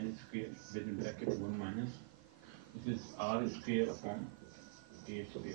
n square within bracket 1 minus this is r square upon a square.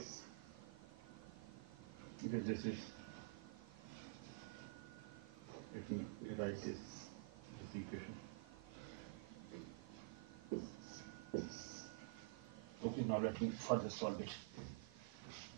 Because this is let me write this this equation. Okay now let me further solve it.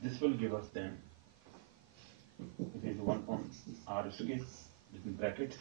This will give us then it is 1 on r square within bracket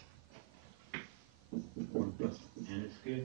1 plus n square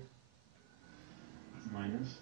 minus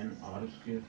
n r square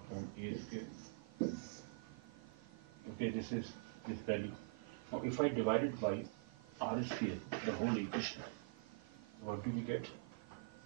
upon a square okay this is this value now if I divide it by r square the whole equation what do we get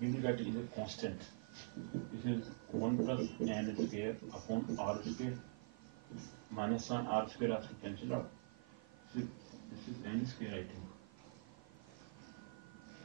we will get is a constant this is 1 plus n square upon r square minus 1 r square has to cancel out so this is n square I think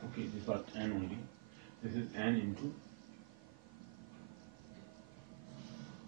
okay this was n only. This is n into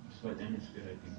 this was n square I think.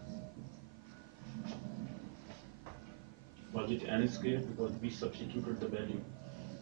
Was it n square? Because we substituted the value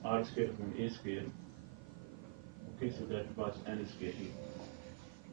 r square upon a square. Okay so that was n square here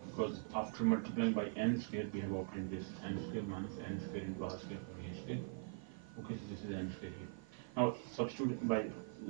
because after multiplying by n square we have obtained this n square minus n square into r square upon a square. Okay so this is n square here now substitute by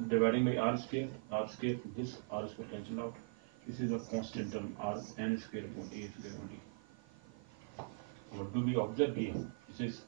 dividing by r square r square this r square cancel out this is a constant term r n square upon a square only what do we observe here this is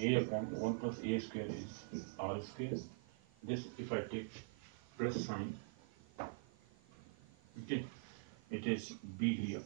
a upon 1 plus a square is r square this if I take plus sign okay it is b here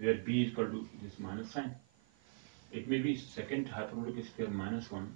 where b is equal to this minus sign it may be second hyperbolic square minus 1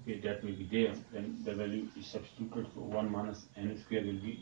okay that will be there. Then the value is substituted so 1 minus n square will be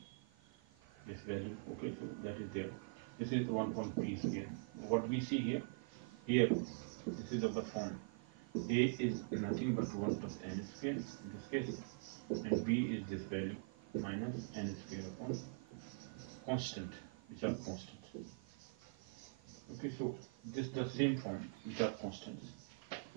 this value. Okay so that is there. This is 1 point p square. What we see here here this is of the form. A is nothing but 1 plus n square in this case and b is this value minus n square upon constant which are constant. Okay so this is the same form which are constants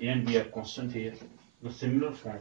a and b are constant here the similar form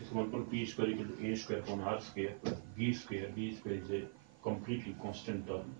is 1 plus p square equal to a square upon r square plus b square. b square is a completely constant term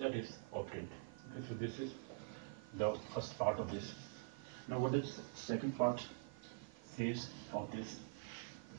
that is obtained. Okay, so this is the first part of this. Now what is second part says of this?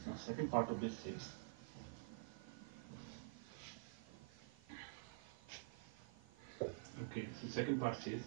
Now second part of this says okay so second part says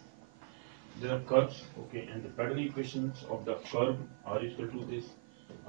there are curves okay and the pedal equations of the curve are equal to this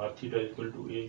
r theta is equal to a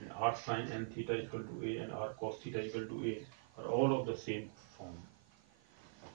and r sine and theta is equal to a and r cos theta is equal to a are all of the same form.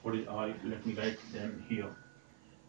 What is r? Let me write them here.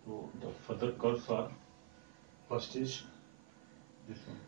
So the further curves are first is this one.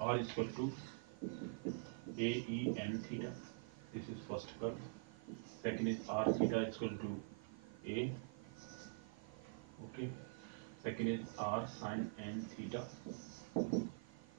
R is equal to a e n theta. This is first curve. Second is r theta is equal to a okay. Second is r sine n theta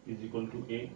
is equal to a.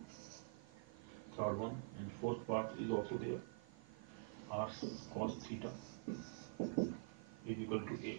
Third one and fourth part is also there. R cos theta is equal to a.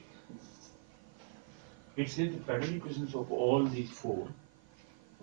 It says the pedal equations of all these four.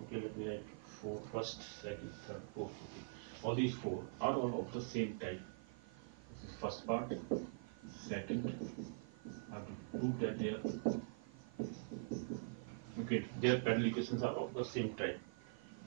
Okay let me write four first second third fourth okay. All these four are all of the same type. This is first part second Have to prove that they are okay their pedal equations are of the same type.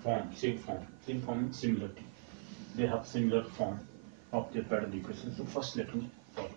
Form same form same form similarity they have similar form of their pedal equations so first let me solve.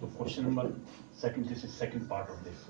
So question number second this is second part of this.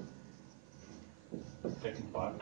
Second part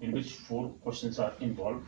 in which four questions are involved.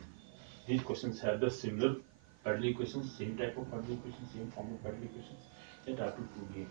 These questions have the similar pedal equations same type of pedal equations same form of pedal equations that have to prove here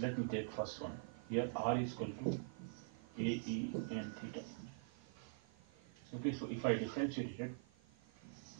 let me take first one. Here r is equal to a e n theta. Okay so if I differentiate it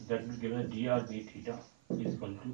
that will give us dr d theta is equal to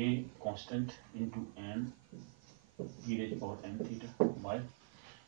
a constant into n e raised power m theta why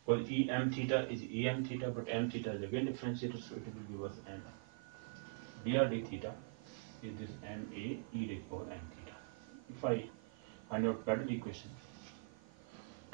well e m theta is e m theta but m theta is again differentiated so it will give us m dr d theta is this m a e raised power m theta. If I find out pedal equation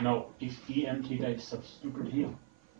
now if e m theta is substituted here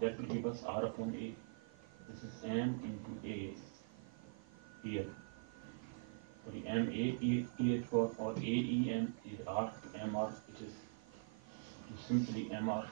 that will give us r upon a this is m into a here the M A E E for or A E M is R which is simply M R.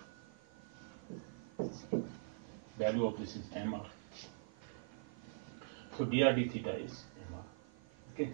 Value of this is M R. So dr d theta is M R. Okay.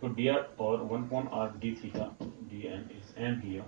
So dr or 1 upon r d theta dn is m here.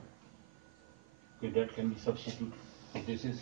Okay, that can be substituted. So this is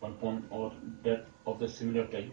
1 upon or that of the similar type.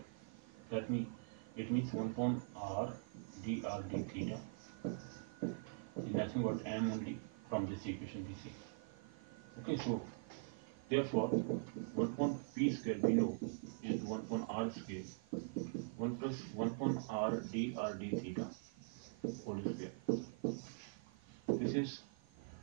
That means it means 1 upon r dr d theta is nothing but m only from this equation we see. Okay, so therefore 1 upon p square we know is 1 upon r square 1 plus 1 upon r dr d theta whole square. This is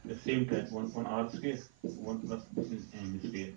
the er same type 1 upon r square 1 plus this is m square.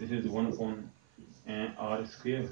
This is 1 upon r square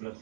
plus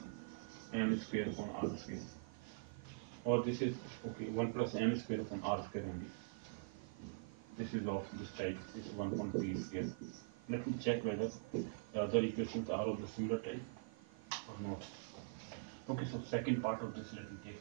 m square upon r square. Or this is okay 1 plus m square upon r square only. This is of this type. This is 1 upon p square. Let me check whether the other equations are of the similar type or not. Okay, so second part of this let me take.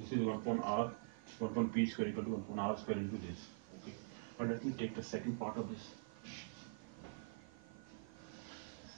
This is 1 upon r, 1 upon p square equal to 1 upon r square into this. Okay, but let me take the second part of this.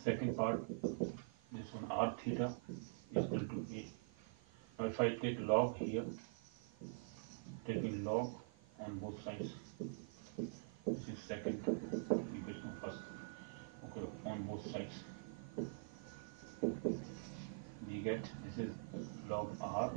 Second part, this one r theta is equal to a. Now if I take log here, taking log on both sides, this is second equation first. Okay, on both sides we get this is log r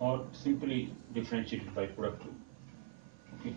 or simply differentiated by product rule. Okay,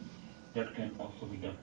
that can also be done.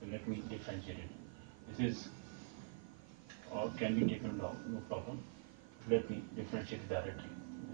So let me differentiate it. This is or can be taken log, no problem. Let me differentiate directly.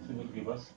This will give us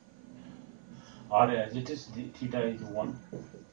r as it is, the theta is 1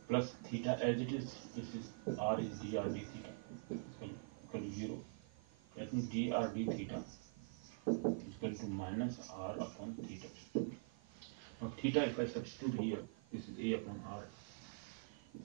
plus theta as it is, this is r is dr d theta equal to 0. That means dr d theta is equal to minus r upon theta. Now theta if I substitute here, this is a upon r.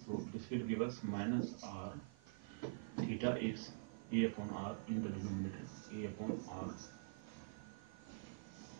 So this will give us minus r. Theta is a upon r in the denominator, a upon r.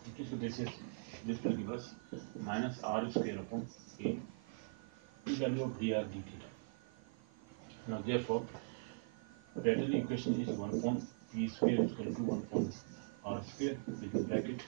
Okay, so this is this will give us minus r square upon a the value of dr d theta. Now therefore, pedal equation is 1 upon p square is equal to 1 upon r square within bracket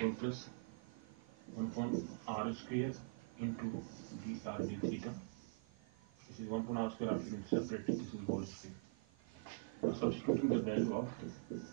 1 plus 1 upon r square into dr d theta. This is 1 upon r square after being separated. This is whole square. Now substituting the value of this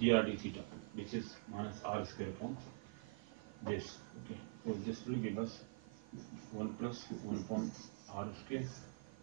dr d theta, which is minus r square upon this. Okay, so this will give us 1 plus 1 upon r square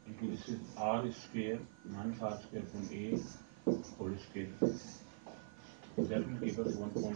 into this is r square minus r square upon a whole square. So that will give us 1 upon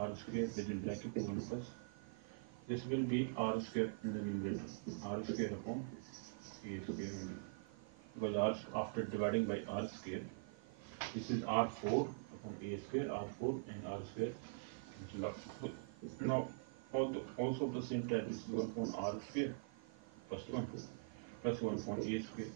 r square within bracket 1 plus. This will be r square in the numerator, r square upon a square. Because r after dividing by r square, this is r4 upon a square, r4 and r square. Now, also the same type is 1 upon r square, first one, plus 1 upon a square.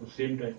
So same type,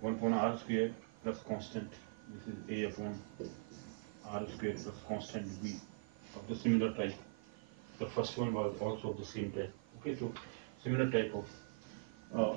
1 upon r square plus constant, this is a upon r square plus constant b of the similar type. The first one was also of the same type. Okay, so similar type of uh,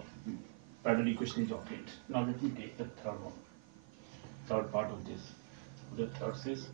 pedal equation is obtained. Now let me take the third one, third part of this. The third says,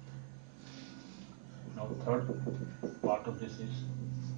now third part of this is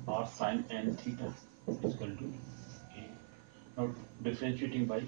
r sine n theta is equal to a. Now differentiating by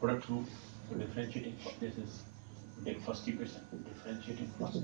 product rule, so differentiating this is take first equation, differentiating first.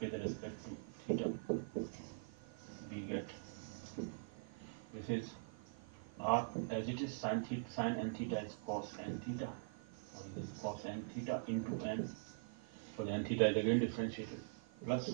With respect to theta, we get. This is r as it is sine theta, sine n theta is cos n theta, or it is cos n theta into n. So the n theta is again differentiated. Plus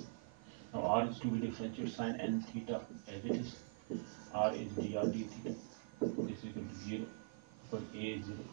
now r is to be differentiated sine n theta as it is. R is dr d theta. This is equal to zero, so a is zero.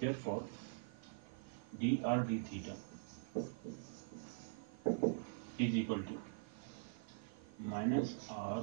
Therefore, dr d theta is equal to minus r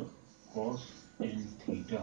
cos n theta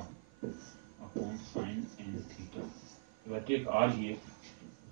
upon sine n theta. If I take r here,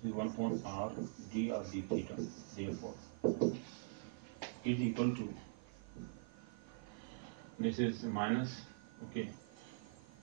this is 1 upon r d r d theta therefore is equal to this is minus okay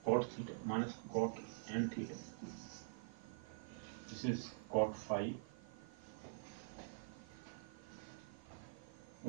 cot theta minus cot n theta this is cot phi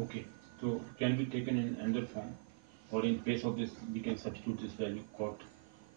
okay. So can be taken in another form or in place of this we can substitute this value cot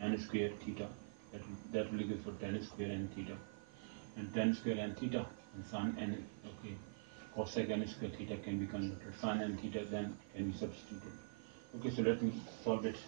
n square theta. That will, that will give for tan square n theta. And tan square n theta and sin n okay. Cosec n square theta can be converted. Sin n theta then can be substituted. Okay so let me solve it.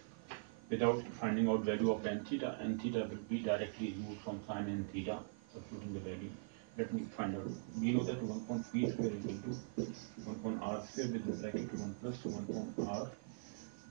Without finding out value of n theta n theta will be directly removed from sin n theta substituting the value let me find out. We know that 1 upon p square is equal to 1 upon r square with the bracket 1 plus 1 upon r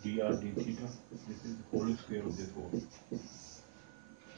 dr d theta. This is the whole square of this whole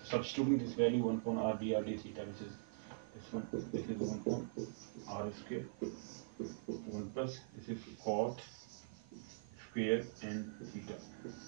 substituting this value 1 upon r dr d theta which is this one this is 1 upon r square. 1 plus this is cot square and theta.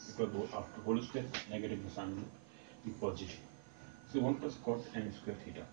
Because after whole square negative sign will be positive so 1 plus cot n square theta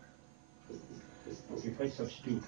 if I substitute.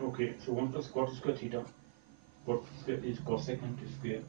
Okay so 1 plus cot square theta cot square is cosecant square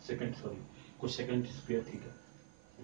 second sorry cosecant square theta.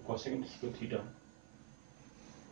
Cosecant square theta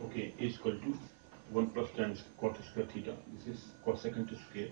okay is equal to 1 plus tan cot square theta. This is cosecant square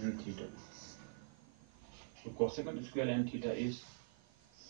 and theta. So cosecant square and theta is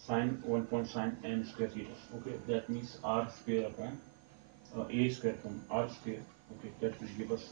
sine 1 point sine n square theta okay that means r square upon uh, a square upon r square okay that will give us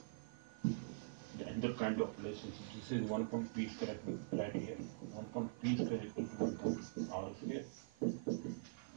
the other kind of relationship this is 1 upon p square right here 1 upon p square equal to 1 upon r square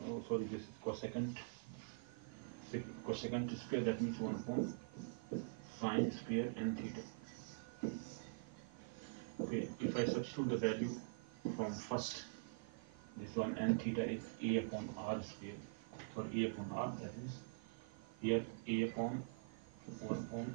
oh sorry this is cosecant cosecant square that means 1 upon sine square n theta okay if I substitute the value from first this one n theta is a upon r square for a upon r that is here a upon 1 upon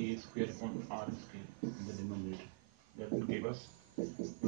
a square upon r square in the denominator that will give us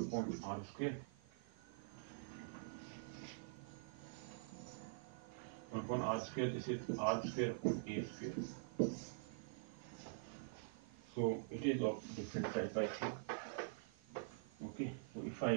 upon r square 1 upon r square this is r square upon a square so it is of different type I think okay so if I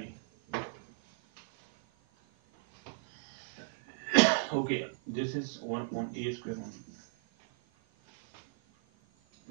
okay this is 1 upon a square only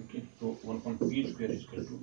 okay so 1 upon p square is equal to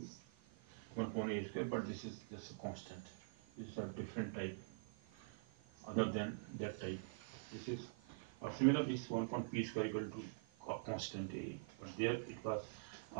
1 upon a square but this is just a constant this is a different type other than that type this is a similar this 1 upon p square equal to constant a but there it was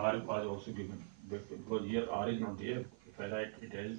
r was also given because here r is not there if I write it as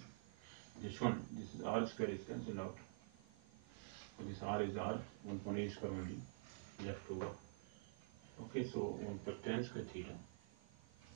this one this is r square is cancelled out so this r is r 1 upon a square only left over okay so 1 plus tan square theta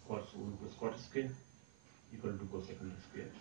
cos 1 plus cot square equal to cosecant square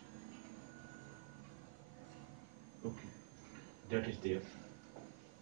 okay that is there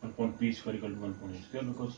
1 upon p square equal to 1 upon a square because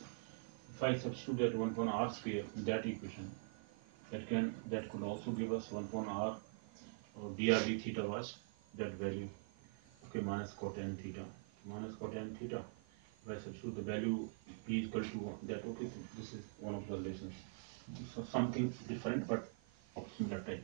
if I substitute that 1 upon r square in that equation that can that could also give us 1 upon r or dr d theta was that value okay minus cot n theta minus cot n theta substitute the value p is equal to that okay this is one of the relations so something different but of similar type.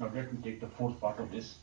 Now let me take the fourth part of this.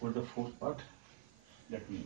For the fourth part let me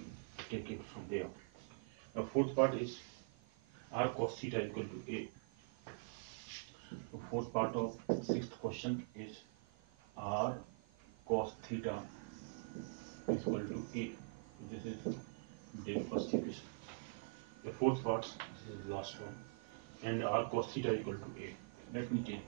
take it from there. The fourth part is r cos theta equal to a. The fourth part of sixth question is r cos theta is equal to a. This is the first equation. The fourth part, this is the last one, and r cos theta equal to a. Let me take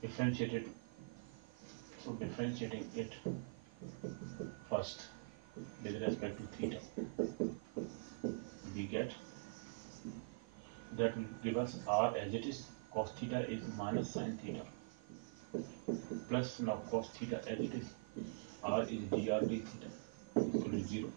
differentiated. So differentiating it first with respect to theta, we get that will give us r as it is. Cos theta is minus sine theta plus now cos theta as it is. r is dr d theta equal to 0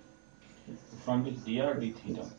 from this dr d theta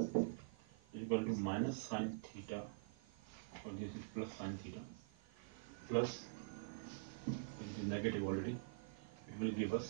is equal to minus sine theta or this is plus sine theta plus it is negative already it will give us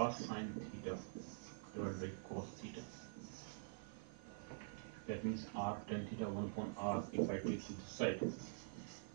r sine theta divided by cos theta that means r tan theta 1 upon r if I take to this side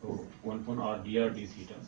so 1 upon r dr d theta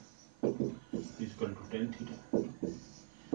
is equal to tan theta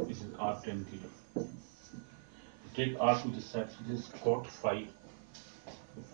this is r tan theta take r to this side this is cot phi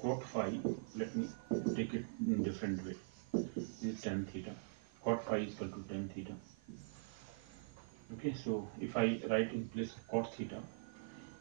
cot phi let me take it in different way. This is tan theta. Cot phi is equal to tan theta. Okay so if I write in place of cot theta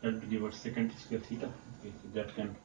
that will give us second square theta. Okay so that can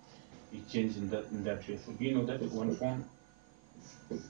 be changed in that in that way. So we know that 1 upon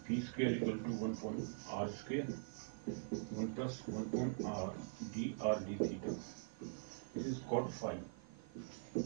p square equal to 1 upon r square 1 plus 1 upon r dr d theta. This is cot phi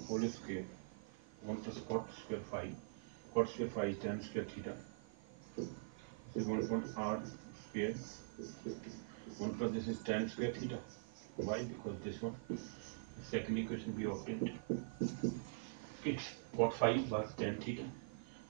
whole square 1 plus cot square phi cot square phi is tan square theta this is 1 upon r square 1 plus this is tan square theta. Why? Because this one, the second equation we obtained. Okay, cot phi was tan theta.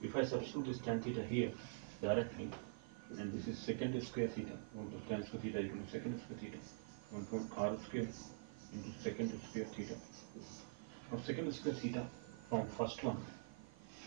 If I substitute this tan theta here directly, and this is secant square theta, 1 plus tan square theta equal to secant square theta, 1 from r square into secant square theta. Now secant square theta from first one,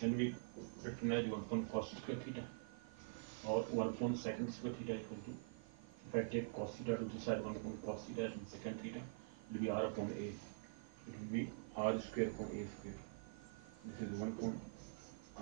can we recognize 1 from cos square theta or 1 from secant square theta equal to if I take cos theta to the side 1 upon cos theta and secant theta, it will be r upon a. It will be r square upon a square. This is 1 upon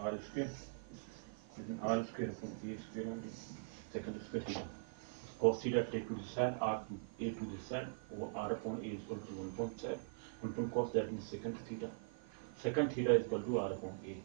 r square. This is r square upon a square only. Secant square theta. Cos theta take to the side, r to a to the side, or r upon a is equal to 1 upon side. 1 upon cos that means secant theta. Secant theta is equal to r upon a.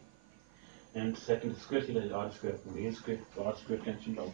And secant square theta is r square upon a square. So r square cancelled out.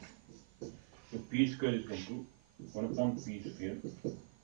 So p square is equal to 1 upon p square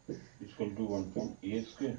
is equal to 1 upon a square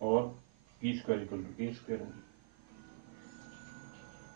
or p square equal to a square.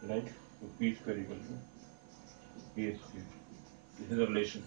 Right? So p square equal to a square. This is the relation.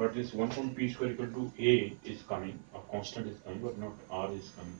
But this 1 upon p square equal to a is coming, a constant is coming, but not r is coming.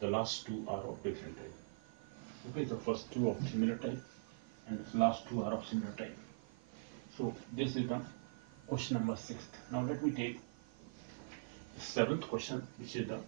The last two are of different type. Okay, the first two of similar type and the last two are of similar type. So this is the question number sixth. Now let me take the seventh question, which is the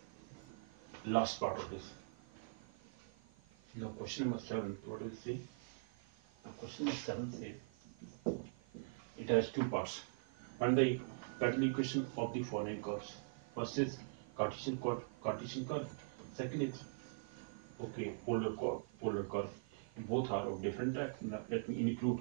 last part of this. Now question number seven, what does it say? Now question number seven says it has two parts. One the pedal equation of the following curves. First is Cartesian curve, Cartesian curve. Second is okay polar curve, polar curve. Both are of different type. Now, let me include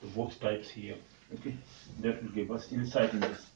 the both types here okay that will give us insight in this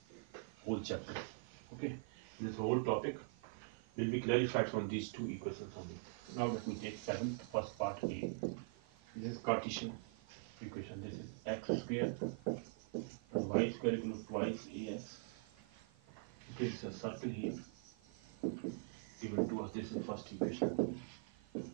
whole chapter okay this whole topic will be clarified from these two equations only now let me take seventh first part a this is cartesian equation this is x square and y square equal to twice ax it is a circle here given to us this is the first equation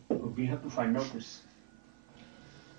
so we have to find out this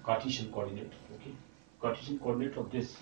cartesian coordinate okay cartesian coordinate of this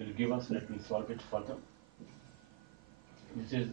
will give us, let me solve it further. This is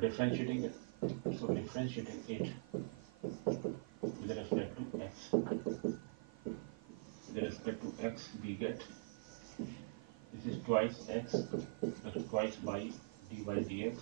differentiating it. So differentiating it with respect to x. With respect to x, we get this is twice x plus twice by dy dx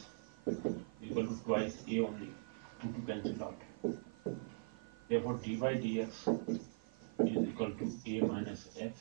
equal to twice a only. 2 to cancel out. Therefore, dy dx is equal to a minus x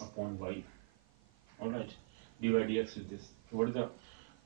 upon y Alright, dy dx is this. So what is the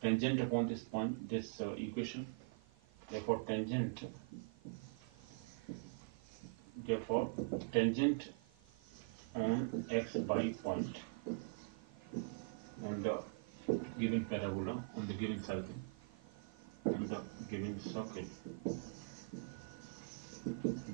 tangent upon this point, this uh, equation? Therefore, tangent, therefore, tangent on x by point on the uh, given parabola, on the given circle, on the given circle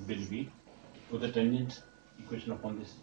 will be, so the tangent equation upon this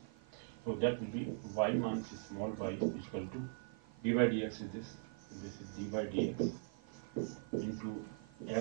so that will be y minus small y is equal to dy dx is this. This is dy dx into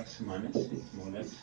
x minus small x.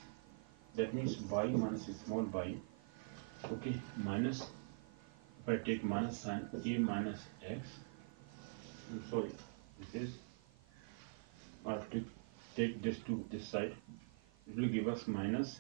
That means y minus small y. Okay, minus I take minus sign a minus x. I'm sorry, this is I have to take this to this side. It will give us minus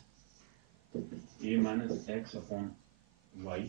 a minus x upon y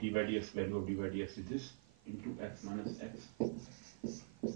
dy dx value of dy dx is this into x minus x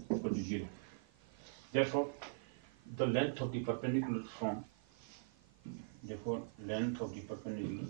equal to 0. Therefore, the length of the perpendicular from therefore length of the perpendicular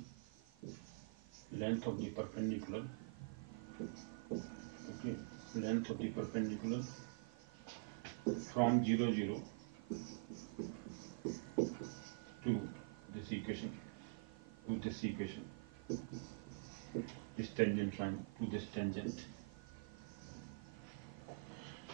length of the perpendicular. Okay. Length of the perpendicular. From 0 0 to this equation to this equation. This tangent line to this tangent.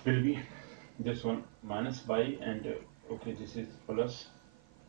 Will be this one minus y and uh, okay this is plus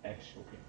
x okay.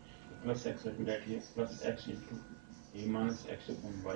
Plus x let me write here plus x into a minus x upon y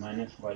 minus y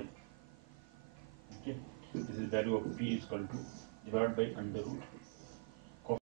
okay this is value of p is equal to divided by under root